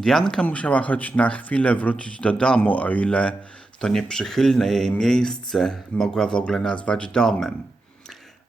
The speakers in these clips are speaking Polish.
Dianka musiała choć na chwilę wrócić do domu, o ile to nieprzychylne jej miejsce mogła w ogóle nazwać domem.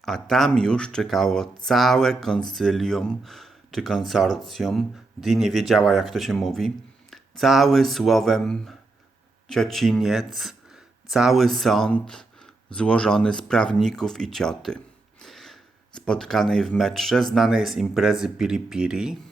A tam już czekało całe konsylium czy konsorcjum, Di nie wiedziała jak to się mówi, cały słowem ciociniec, cały sąd złożony z prawników i cioty. Spotkanej w metrze znanej z imprezy Piri Piri,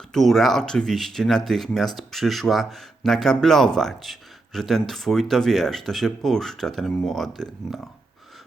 która oczywiście natychmiast przyszła nakablować, że ten twój to wiesz, to się puszcza, ten młody, no.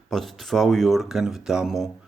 Pod twą Jurken w domu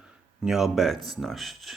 nieobecność.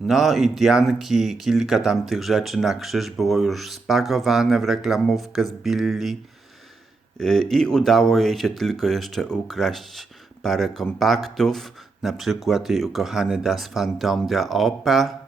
No i Dianki kilka tam tych rzeczy na krzyż było już spakowane w reklamówkę z Billy yy, i udało jej się tylko jeszcze ukraść parę kompaktów, na przykład jej ukochany Das Phantom der Oper,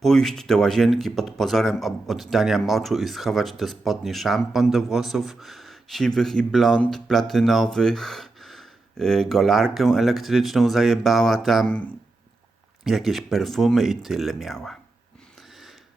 pójść do łazienki pod pozorem oddania moczu i schować do spodni szampon do włosów siwych i blond platynowych, yy, golarkę elektryczną zajebała tam, jakieś perfumy i tyle miała.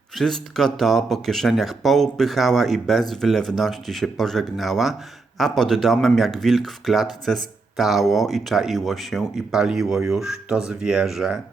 Wszystko to po kieszeniach poupychała i bez wylewności się pożegnała, a pod domem jak wilk w klatce stało i czaiło się i paliło już to zwierzę,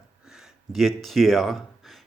dietier,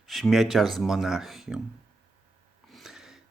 śmieciarz z Monachium.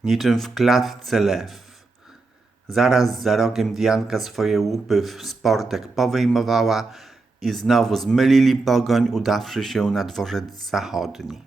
Niczym w klatce lew. Zaraz za rogiem Dianka swoje łupy w sportek powyjmowała i znowu zmylili pogoń, udawszy się na dworzec zachodni.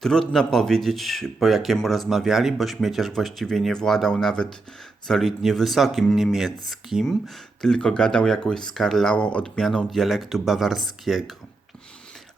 Trudno powiedzieć, po jakiemu rozmawiali, bo śmieciarz właściwie nie władał nawet solidnie wysokim niemieckim, tylko gadał jakąś skarlałą odmianą dialektu bawarskiego.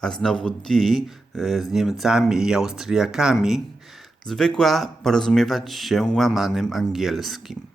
A znowu Di y, z Niemcami i Austriakami zwykła porozumiewać się łamanym angielskim.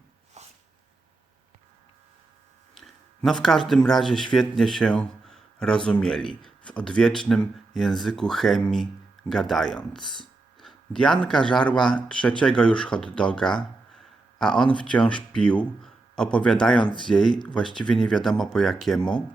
No w każdym razie świetnie się rozumieli, w odwiecznym języku chemii gadając. Dianka żarła trzeciego już hot doga, a on wciąż pił, opowiadając jej, właściwie nie wiadomo po jakiemu,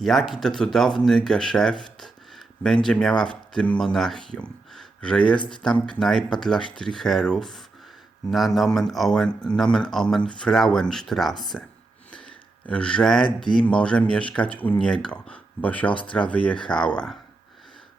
jaki to cudowny geszeft będzie miała w tym Monachium, że jest tam knajpa dla sztricherów na Nomen, nomen Omen Frauenstrasse że Di może mieszkać u niego, bo siostra wyjechała,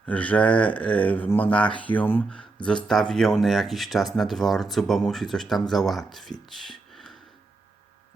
że y, w Monachium zostawi ją na jakiś czas na dworcu, bo musi coś tam załatwić.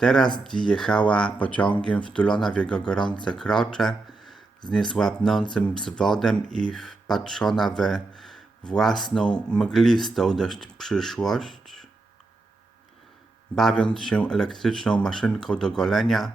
Teraz Di jechała pociągiem wtulona w jego gorące krocze, z niesłabnącym wzwodem i wpatrzona we własną mglistą dość przyszłość bawiąc się elektryczną maszynką do golenia,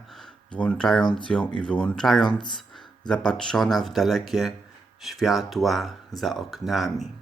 włączając ją i wyłączając, zapatrzona w dalekie światła za oknami.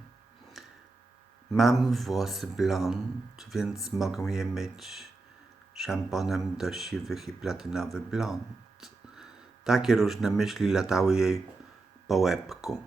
Mam włosy blond, więc mogę je myć szamponem do siwych i platynowy blond. Takie różne myśli latały jej po łebku.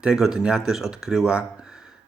Tego dnia też odkryła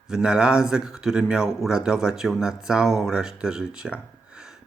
wynalazek, który miał uradować ją na całą resztę życia.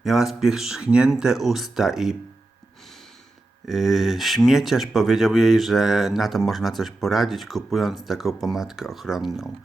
Miała spierzchnięte usta i yy, śmieciarz powiedział jej, że na to można coś poradzić, kupując taką pomadkę ochronną.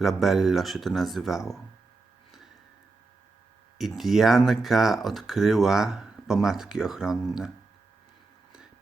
Labello się to nazywało. I Dianka odkryła pomadki ochronne.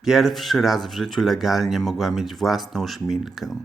Pierwszy raz w życiu legalnie mogła mieć własną szminkę.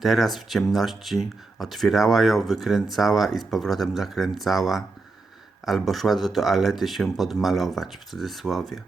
Teraz w ciemności otwierała ją, wykręcała i z powrotem zakręcała, albo szła do toalety się podmalować, w cudzysłowie.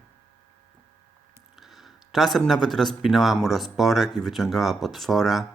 Czasem nawet rozpinała mu rozporek i wyciągała potwora,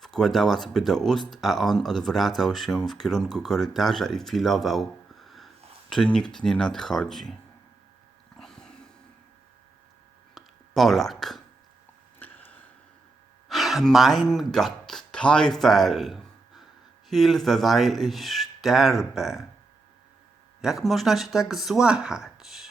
wkładała sobie do ust, a on odwracał się w kierunku korytarza i filował, czy nikt nie nadchodzi. Polak. Mein Gott, Teufel, Hilfe, weil ich sterbe. Jak można się tak złachać?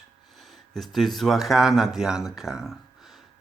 Jesteś złachana, Dianka.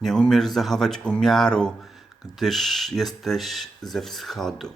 Nie umiesz zachować umiaru, gdyż jesteś ze wschodu.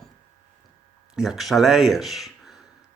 Jak szalejesz,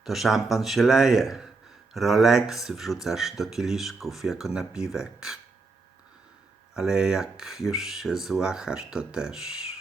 to szampan się leje. Rolexy wrzucasz do kieliszków jako napiwek. Ale jak już się złachasz, to też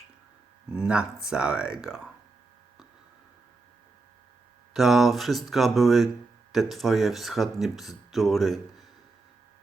na całego. To wszystko były te twoje wschodnie bzdury.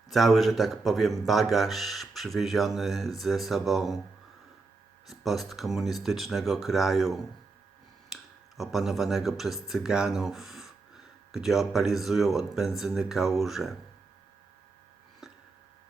Cały, że tak powiem, bagaż przywieziony ze sobą z postkomunistycznego kraju, opanowanego przez cyganów, gdzie opalizują od benzyny kałuże.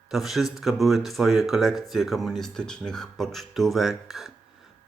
To wszystko były twoje kolekcje komunistycznych pocztówek,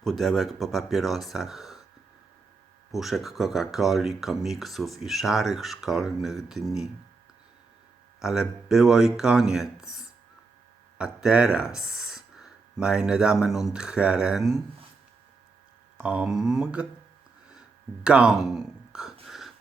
pudełek po papierosach, puszek Coca-Coli, komiksów i szarych szkolnych dni. Ale było i koniec. A teraz, meine Damen und Herren, omg, gong.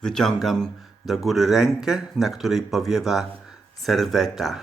Wyciągam do góry rękę, na której powiewa serweta.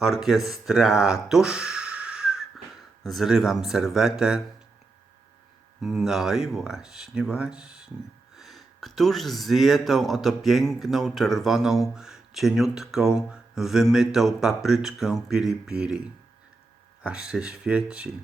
Orkiestra tuż. Zrywam serwetę. No i właśnie, właśnie. Któż zje tą oto piękną, czerwoną, cieniutką, wymytą papryczkę piri-piri? Aż się świeci.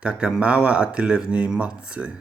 Taka mała, a tyle w niej mocy.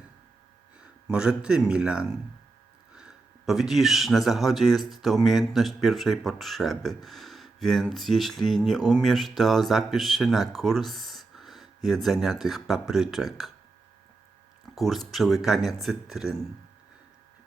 Może ty, Milan? Bo widzisz, na zachodzie jest to umiejętność pierwszej potrzeby. Więc jeśli nie umiesz, to zapisz się na kurs jedzenia tych papryczek. Kurs przełykania cytryn,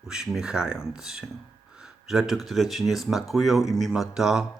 uśmiechając się. Rzeczy, które ci nie smakują i mimo to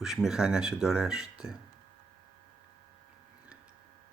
uśmiechania się do reszty.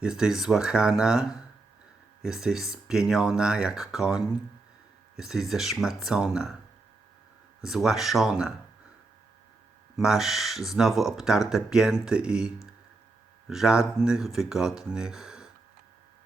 Jesteś złachana, jesteś spieniona jak koń, jesteś zeszmacona, złaszona. Masz znowu obtarte pięty i żadnych wygodnych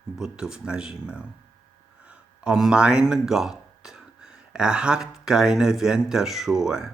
butów na zimę. O mein Gott, er hat keine Winterschuhe.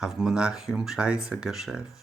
A w Monachium scheiße Geschäft.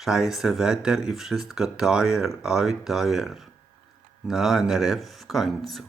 Scheiße Wetter i wszystko teuer, oj teuer. No, NRF w końcu.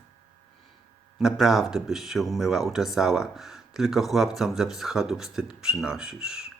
Naprawdę byś się umyła, uczesała. Tylko chłopcom ze wschodu wstyd przynosisz.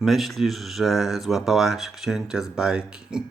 Myślisz, że złapałaś księcia z bajki,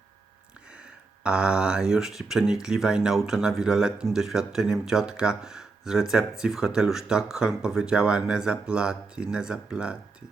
a już ci przenikliwa i nauczona wieloletnim doświadczeniem ciotka z recepcji w hotelu Sztokholm powiedziała nie zaplati, nie zaplati.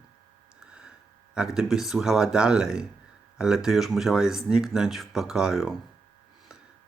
A gdybyś słuchała dalej, ale ty już musiałaś zniknąć w pokoju,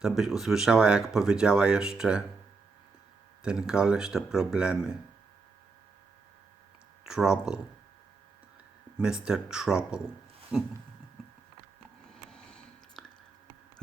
to byś usłyszała, jak powiedziała jeszcze ten koleś to problemy. Trouble. Mr. Trouble.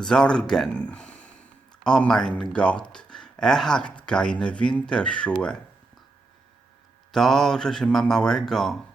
Sorgen. Oh mein Gott, er hat keine Winterschuhe. To, że się ma małego,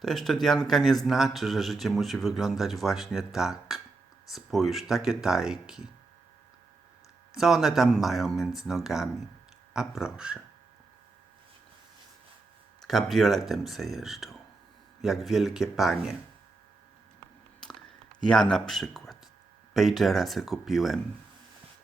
to jeszcze Dianka nie znaczy, że życie musi wyglądać właśnie tak. Spójrz, takie tajki. Co one tam mają między nogami? A proszę. Kabrioletem se jeżdżą, jak wielkie panie. Ja na przykład. Pagera se kupiłem.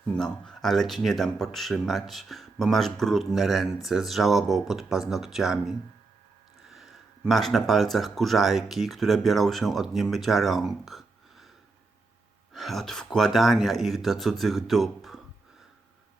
No, ale ci nie dam potrzymać, bo masz brudne ręce z żałobą pod paznokciami. Masz na palcach kurzajki, które biorą się od niemycia rąk, od wkładania ich do cudzych dup,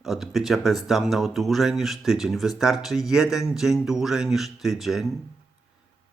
od bycia bezdomną dłużej niż tydzień. Wystarczy jeden dzień dłużej niż tydzień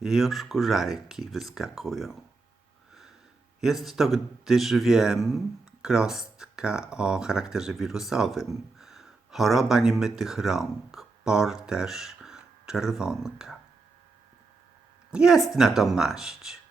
i już kurzajki wyskakują. Jest to, gdyż wiem, krostka o charakterze wirusowym, choroba niemytych rąk, por też czerwonka. Jest na to maść,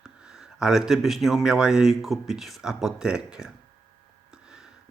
ale ty byś nie umiała jej kupić w apotekę.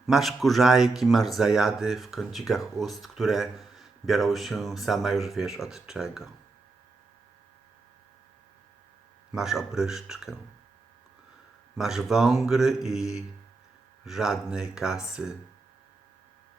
Masz kurzajki, masz zajady w kącikach ust, które biorą się sama już wiesz od czego. Masz opryszczkę. Masz wągry i żadnej kasy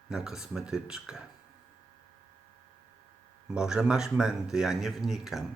na kosmetyczkę. Może masz mędy, ja nie wnikam.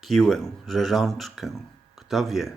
Kiłę, rzeżączkę, kto wie.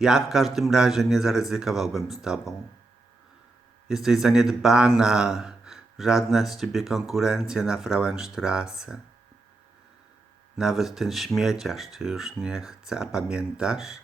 Ja w każdym razie nie zaryzykowałbym z tobą. Jesteś zaniedbana, żadna z ciebie konkurencja na Frauenstrasse. Nawet ten śmieciarz cię już nie chce, a pamiętasz,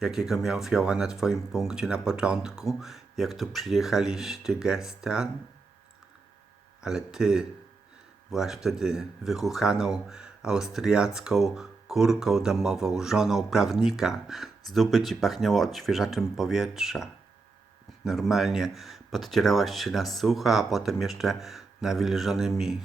jakiego miał fioła na twoim punkcie na początku, jak tu przyjechaliście gestan? Ale ty byłaś wtedy wychuchaną austriacką kurką domową, żoną prawnika. Z dupy ci pachniało odświeżaczem powietrza. Normalnie podcierałaś się na sucho, a potem jeszcze nawilżonymi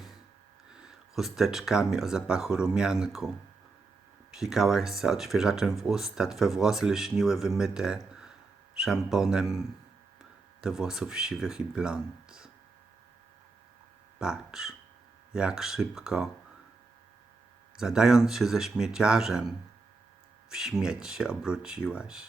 chusteczkami o zapachu rumianku. Psikałaś se odświeżaczem w usta, twe włosy lśniły wymyte szamponem do włosów siwych i blond. Patrz, jak szybko, zadając się ze śmieciarzem, w śmieć się obróciłaś,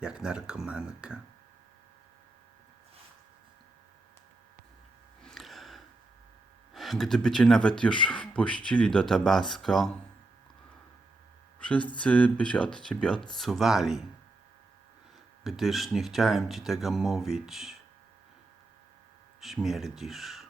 jak narkomanka. Gdyby cię nawet już wpuścili do Tabasco, wszyscy by się od ciebie odsuwali, gdyż nie chciałem ci tego mówić. Śmierdzisz,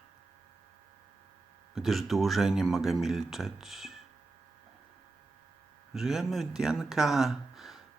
gdyż dłużej nie mogę milczeć. Żyjemy, Dianka,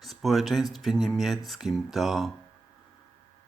w społeczeństwie niemieckim, to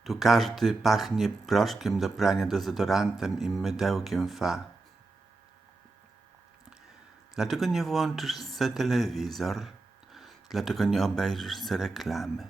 tu każdy pachnie proszkiem do prania, dezodorantem i mydełkiem fa. Dlaczego nie włączysz se telewizor? Dlaczego nie obejrzysz se reklamy?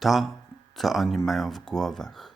To, co oni mają w głowach.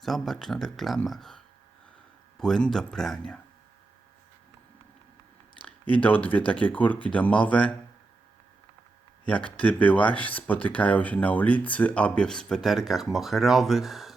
Zobacz na reklamach. Płyn do prania. Idą dwie takie kurki domowe, jak ty byłaś, spotykają się na ulicy, obie w sweterkach moherowych,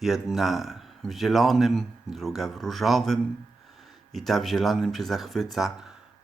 jedna w zielonym, druga w różowym i ta w zielonym się zachwyca.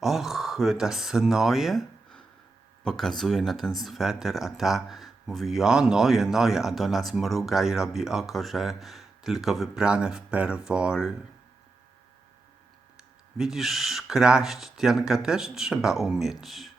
Och, ta snoje? Pokazuje na ten sweter, a ta mówi, jo, noje, noje, a do nas mruga i robi oko, że tylko wyprane w perwol. Widzisz, kraść Tianka też trzeba umieć.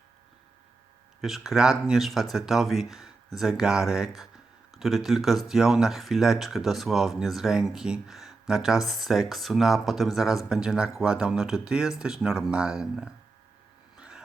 Wiesz, kradniesz facetowi zegarek, który tylko zdjął na chwileczkę dosłownie z ręki na czas seksu, no a potem zaraz będzie nakładał, no czy ty jesteś normalna?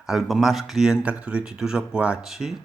Albo masz klienta, który ci dużo płaci,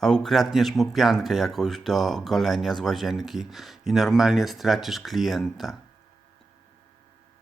a ukradniesz mu piankę jakąś do golenia z łazienki i normalnie stracisz klienta.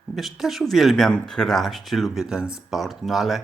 Wiesz, też uwielbiam kraść, lubię ten sport, no ale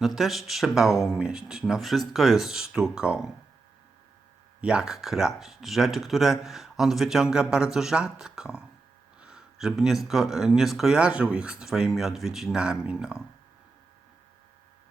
no też trzeba umieć. No wszystko jest sztuką. Jak kraść? Rzeczy, które on wyciąga bardzo rzadko. Żeby nie, sko- nie skojarzył ich z twoimi odwiedzinami, no.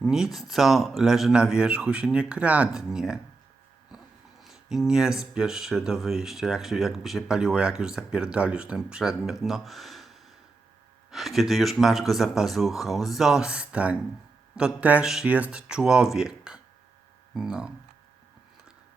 Nic, co leży na wierzchu, się nie kradnie. I nie spiesz się do wyjścia, jak się, jakby się paliło, jak już zapierdolisz ten przedmiot. No, kiedy już masz go za pazuchą, zostań. To też jest człowiek. No.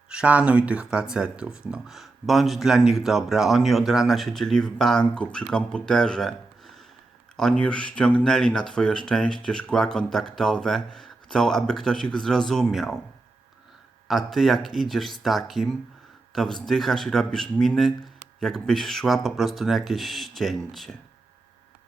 Szanuj tych facetów, no. Bądź dla nich dobra. Oni od rana siedzieli w banku, przy komputerze. Oni już ściągnęli na twoje szczęście szkła kontaktowe. Chcą, aby ktoś ich zrozumiał. A ty jak idziesz z takim, to wzdychasz i robisz miny, jakbyś szła po prostu na jakieś ścięcie.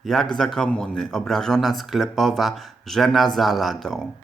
Jak za komuny, obrażona sklepowa, żena za ladą.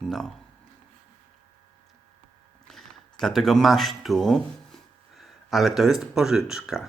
No. Dlatego masz tu, ale to jest pożyczka.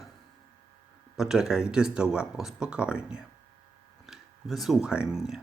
Poczekaj, gdzie z tą łapą? Spokojnie. Wysłuchaj mnie.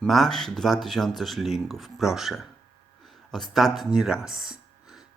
Masz dwa tysiące szlingów, proszę. Ostatni raz.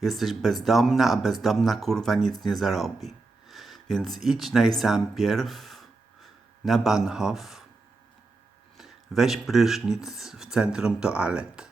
Jesteś bezdomna, a bezdomna kurwa nic nie zarobi. Więc idź najsampierw na Bahnhof, weź prysznic w centrum toalet.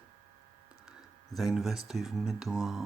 Zainwestuj w mydło.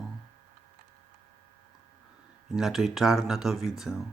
Inaczej czarno to widzę.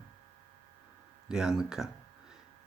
Dianka.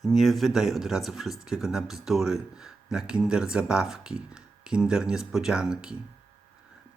I nie wydaj od razu wszystkiego na bzdury, na kinder zabawki, kinder niespodzianki.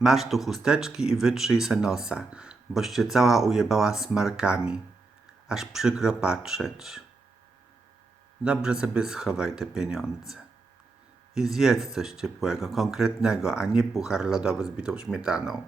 Masz tu chusteczki i wytrzyj se nosa, boś cię cała ujebała smarkami. Aż przykro patrzeć. Dobrze sobie schowaj te pieniądze. I zjedz coś ciepłego, konkretnego, a nie puchar lodowy z bitą śmietaną.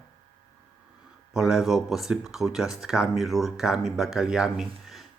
Polewał posypką ciastkami, rurkami, bakaliami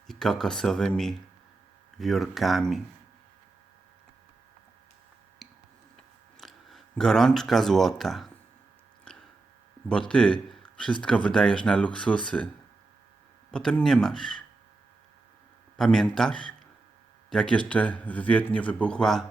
i kokosowymi wiórkami. Gorączka złota. Bo ty wszystko wydajesz na luksusy. Potem nie masz. Pamiętasz, jak jeszcze w Wiedniu wybuchła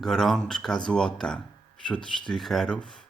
gorączka złota wśród sztycherów?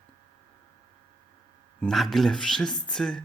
Nagle wszyscy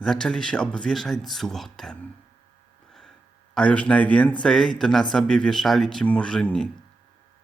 zaczęli się obwieszać złotem. A już najwięcej to na sobie wieszali ci murzyni.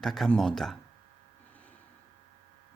Taka moda.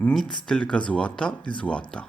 Nic tylko złoto i złoto.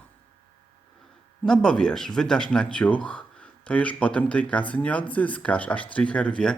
No bo wiesz, wydasz na ciuch, to już potem tej kasy nie odzyskasz, a strycher wie,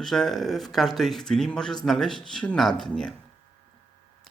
że w każdej chwili może znaleźć się na dnie.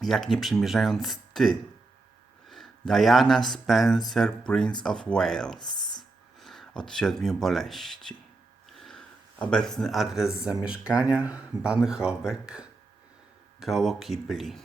Jak nie przymierzając ty. Diana Spencer, Prince of Wales. Od siedmiu boleści. Obecny adres zamieszkania Banchowek koło Kibli.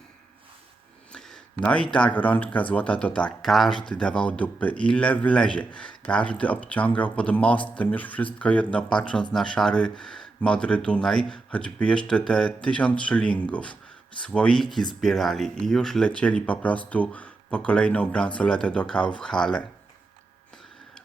No i ta gorączka złota to tak, każdy dawał dupy ile wlezie. Każdy obciągał pod mostem, już wszystko jedno patrząc na szary, modry Dunaj, choćby jeszcze te tysiąc szylingów. Słoiki zbierali i już lecieli po prostu po kolejną bransoletę do Kaufhalle.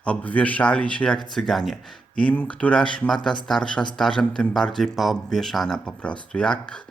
Obwieszali się jak cyganie. Im, która szmata starsza stażem, tym bardziej poobwieszana po prostu. Jak...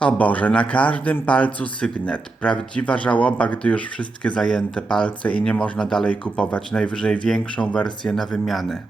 O Boże, na każdym palcu sygnet. Prawdziwa żałoba, gdy już wszystkie zajęte palce i nie można dalej kupować. Najwyżej większą wersję na wymianę.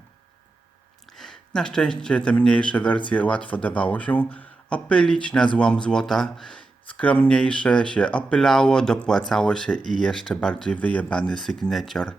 Na szczęście te mniejsze wersje łatwo dawało się opylić na złom złota. Skromniejsze się opylało, dopłacało się i jeszcze bardziej wyjebany sygnecior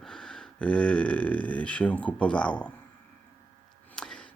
yy, się kupowało.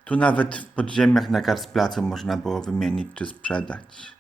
Tu nawet w podziemiach na Karsplacu można było wymienić czy sprzedać.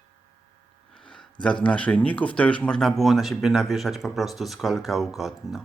Za to naszyjników to już można było na siebie nawieszać po prostu skolka ugodno.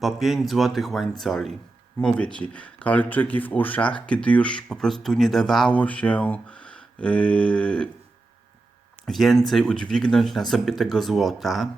Po pięć złotych łańcoli. Mówię ci, kolczyki w uszach, kiedy już po prostu nie dawało się yy, więcej udźwignąć na sobie tego złota,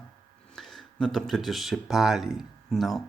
no to przecież się pali, no.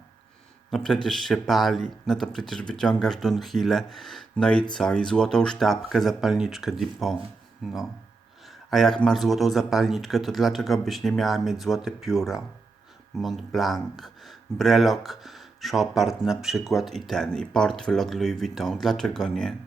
No przecież się pali, no to przecież wyciągasz Dunhille, no i co? I złotą sztabkę, zapalniczkę Dupont, no. A jak masz złotą zapalniczkę, to dlaczego byś nie miała mieć złote pióro? Mont Blanc, brelok Chopard na przykład i ten, i portfel od Louis Vuitton. Dlaczego nie?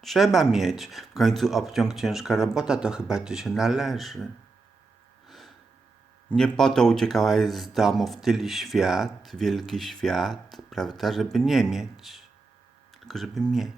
Trzeba mieć. W końcu obciąg ciężka robota to chyba ci się należy. Nie po to uciekałaś z domu w tyli świat, wielki świat, prawda, żeby nie mieć, tylko żeby mieć.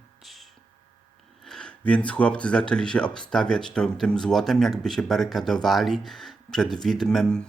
Więc chłopcy zaczęli się obstawiać tą, tym złotem, jakby się barykadowali przed widmem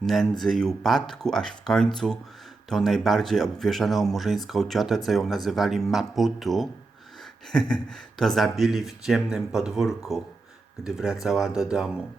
nędzy i upadku, aż w końcu tą najbardziej obwieszoną murzyńską ciotę, co ją nazywali Maputu, to zabili w ciemnym podwórku, gdy wracała do domu.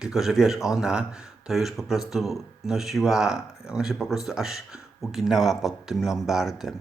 Tylko, że wiesz, ona to już po prostu nosiła, ona się po prostu aż uginała pod tym lombardem.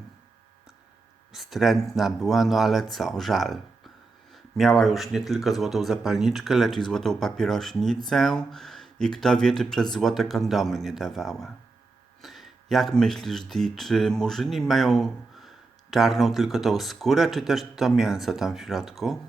Wstrętna była, no ale co, żal. Miała już nie tylko złotą zapalniczkę, lecz i złotą papierośnicę i kto wie, czy przez złote kondomy nie dawała. Jak myślisz, Di, czy murzyni mają czarną tylko tą skórę, czy też to mięso tam w środku?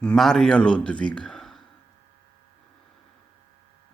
Mario Ludwig.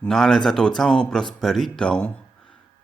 No ale za tą całą prosperitą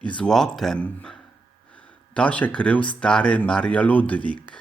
i złotem to się krył stary Mario Ludwik.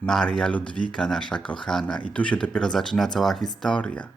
Maria Ludwika, nasza kochana. I tu się dopiero zaczyna cała historia.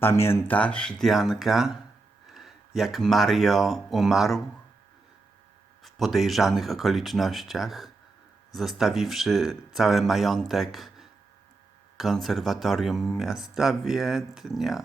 Pamiętasz, Dianka, jak Mario umarł podejrzanych okolicznościach, zostawiwszy cały majątek konserwatorium miasta Wiednia.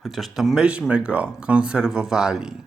Chociaż to myśmy go konserwowali.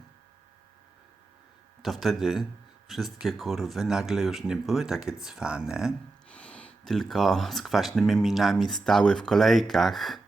To wtedy wszystkie kurwy nagle już nie były takie cwane, tylko z kwaśnymi minami stały w kolejkach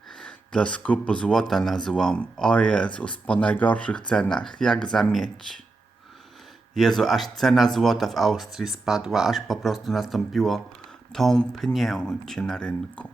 dla skupu złota na złom. O Jezus, po najgorszych cenach, jak za miedź. Jezu, aż cena złota w Austrii spadła, aż po prostu nastąpiło tąpnięcie na rynku.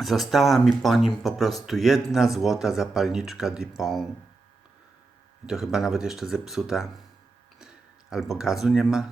Została mi po nim po prostu jedna złota zapalniczka Dupont. I to chyba nawet jeszcze zepsuta. Albo gazu nie ma.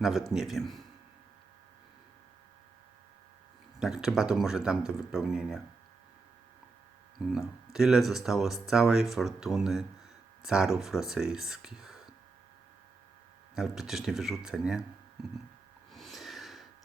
Nawet nie wiem. Jak trzeba, to może dam do wypełnienia. No. Tyle zostało z całej fortuny carów rosyjskich. Ale przecież nie wyrzucę, nie?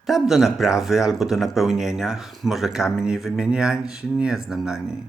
Dam do naprawy albo do napełnienia. Może kamień jej wymienię, się nie znam na niej.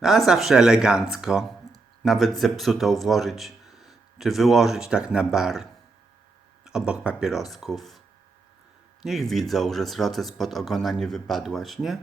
A zawsze elegancko. Nawet zepsutą włożyć, czy wyłożyć tak na bar. Obok papierosków. Niech widzą, że sroce spod ogona nie wypadłaś, nie?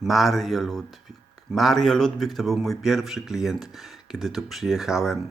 Mario Ludwik. Mario Ludwik to był mój pierwszy klient, kiedy tu przyjechałem.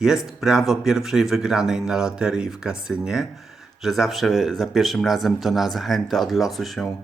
Jest prawo pierwszej wygranej na loterii w kasynie, że zawsze za pierwszym razem to na zachętę od losu się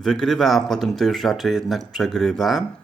wygrywa, a potem to już raczej jednak przegrywa.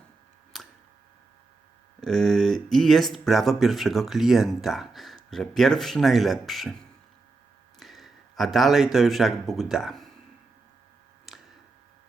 Yy, I jest prawo pierwszego klienta, że pierwszy najlepszy. A dalej to już jak Bóg da.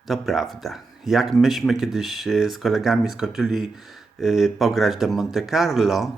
To prawda. Jak myśmy kiedyś e, z kolegami skoczyli e, pograć do Monte Carlo,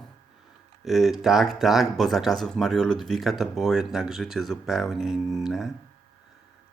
e, tak, tak, bo za czasów Mario Ludwika to było jednak życie zupełnie inne,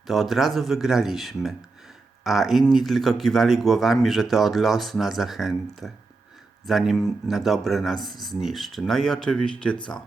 to od razu wygraliśmy, a inni tylko kiwali głowami, że to od losu na zachętę, zanim na dobre nas zniszczy. No i oczywiście co?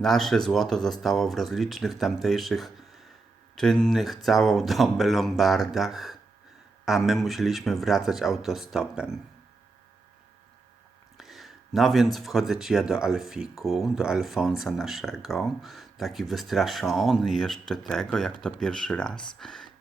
Nasze złoto zostało w rozlicznych tamtejszych czynnych całą dobę lombardach, a my musieliśmy wracać autostopem. No więc wchodzę ci ja do Alfiku, do Alfonsa naszego, taki wystraszony jeszcze tego, jak to pierwszy raz.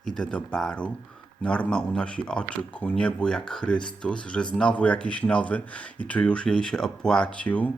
Idę do baru. Norma unosi oczy ku niebu jak Chrystus, że znowu jakiś nowy i czy już jej się opłacił,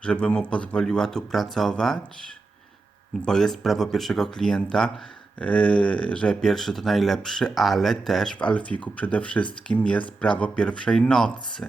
żeby mu pozwoliła tu pracować bo jest prawo pierwszego klienta, że pierwszy to najlepszy, ale też w Alfiku przede wszystkim jest prawo pierwszej nocy.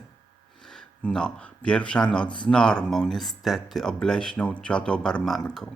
No, pierwsza noc z normą, niestety, obleśną ciotą barmanką.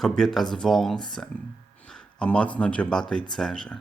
Kobieta z wąsem, o mocno dziobatej cerze.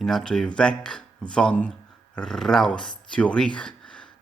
Inaczej weg von raus Zürich,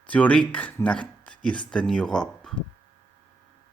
Zürich nach Eastern Europe.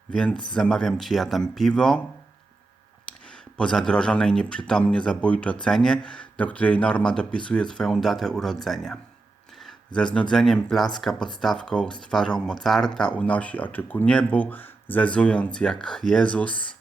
Więc zamawiam ci ja tam piwo po zadrożonej nieprzytomnie zabójczo cenie, do której Norma dopisuje swoją datę urodzenia. Ze znudzeniem plaska podstawką z twarzą Mozarta, unosi oczy ku niebu, zezując jak Jezus.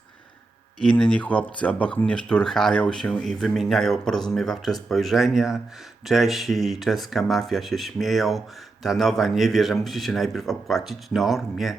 Inni chłopcy obok mnie szturchają się i wymieniają porozumiewawcze spojrzenia. Czesi i czeska mafia się śmieją. Ta nowa nie wie, że musi się najpierw opłacić normie.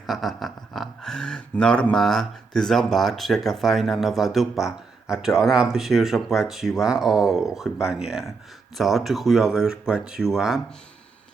Norma, ty zobacz, jaka fajna nowa dupa. A czy ona by się już opłaciła? O, chyba nie. Co? Czy chujowe już płaciła?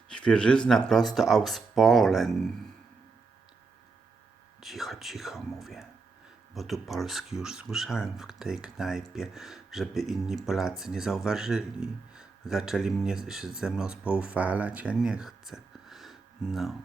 Świeżyzna prosto aus Polen. Cicho, cicho mówię, bo tu Polski już słyszałem w tej knajpie, żeby inni Polacy nie zauważyli. Zaczęli mnie się ze mną spoufalać, ja nie chcę. No.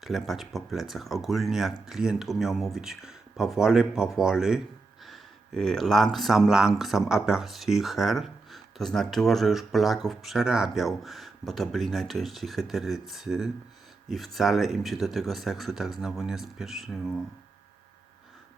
Klepać po plecach. Ogólnie jak klient umiał mówić powoli, powoli, langsam, langsam, aber sicher, to znaczyło, że już Polaków przerabiał, bo to byli najczęściej heterycy i wcale im się do tego seksu tak znowu nie spieszyło.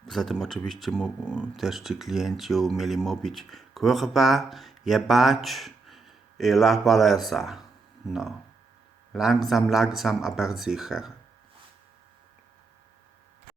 Poza tym oczywiście mu, też ci klienci umieli mówić kurwa, jebać i la palesa. No. Langsam, langsam, aber sicher.